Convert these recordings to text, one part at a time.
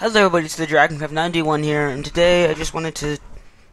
Hello everybody, it's the DragonCraft91 here, and today I just wanted to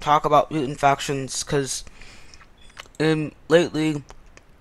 talk about mutant factions, because um, lately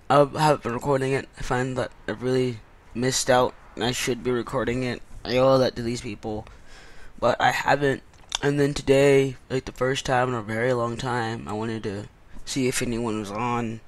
I haven't been recording it. I find that I really missed out, and I should be recording it. I owe that to these people, but I haven't. And then today, like the first time in a very long time, I wanted to see if anyone was on,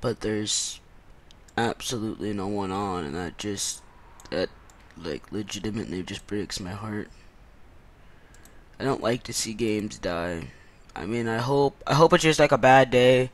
but there's absolutely no one on, and that just, that like legitimately just breaks my heart. I don't like to see games die. I mean, I hope I hope it's just like a bad day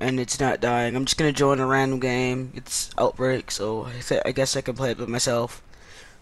and it's not dying. I'm just gonna join a random game. It's Outbreak, so I, guess I can play it with myself.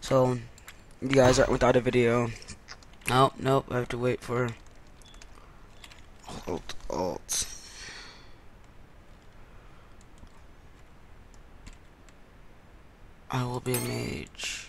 So you guys aren't without a video. Oh nope, I have to wait for alt alt. I will be a mage.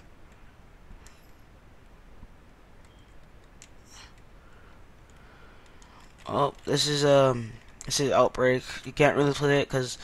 Oh, this is um, this is Outbreak. You can't really play it because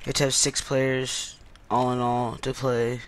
you have to have six players, all in all, to play.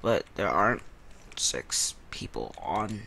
But there aren't six people on.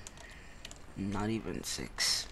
Not even six.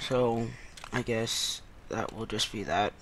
So, I guess that will just be that.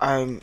I'm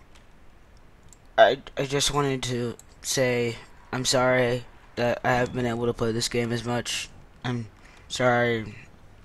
I, I just wanted to say I'm sorry that I haven't been able to play this game as much. I'm sorry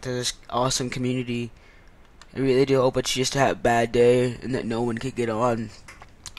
to this awesome community. I really do hope it's just a bad day and that no one could get on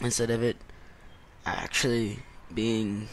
instead of it actually being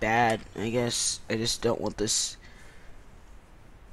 bad. I guess I just don't want this.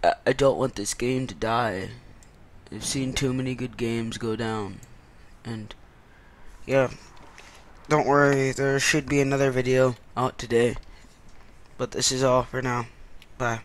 I don't want this game to die. I've seen too many good games go down, and yeah, don't worry, there should be another video out today. But this is all for now. Bye.